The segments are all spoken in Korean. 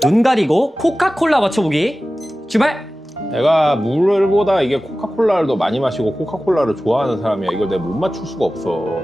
눈 가리고 코카콜라 맞춰보기 출발! 내가 물보다 이게 코카콜라를 더 많이 마시고 코카콜라를 좋아하는 사람이야. 이걸 내가 못 맞출 수가 없어.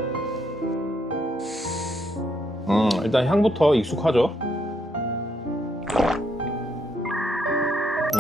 음, 일단 향부터 익숙하죠?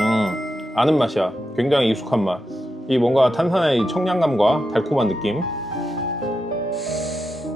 음, 아는 맛이야. 굉장히 익숙한 맛. 이 뭔가 탄산의 이 청량감과 달콤한 느낌.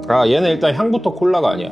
아, 얘는 일단 향부터 콜라가 아니야.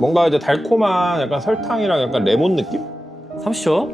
뭔가 이제 달콤한 약간 설탕이랑 약간 레몬 느낌? 30초?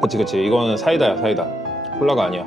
그치 그치. 이거는 사이다야 사이다. 콜라가 아니야.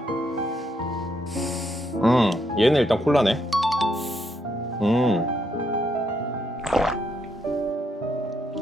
음 얘는 일단 콜라네. 음.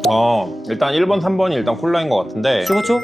어, 일단 1번, 3번이 일단 콜라인 것 같은데. 15초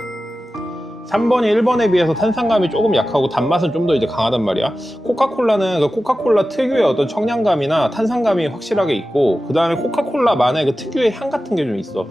3번이 1번에 비해서 탄산감이 조금 약하고 단맛은 좀 더 이제 강하단 말이야. 코카콜라는 그 코카콜라 특유의 어떤 청량감이나 탄산감이 확실하게 있고 그 다음에 코카콜라만의 그 특유의 향 같은 게 좀 있어.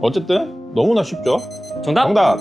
어쨌든 너무나 쉽죠? 정답? 정답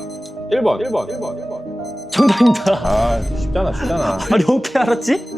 1번, 1번, 1번, 1번. 정답입니다 아 쉽잖아, 쉽잖아. 아니 어떻게 알았지?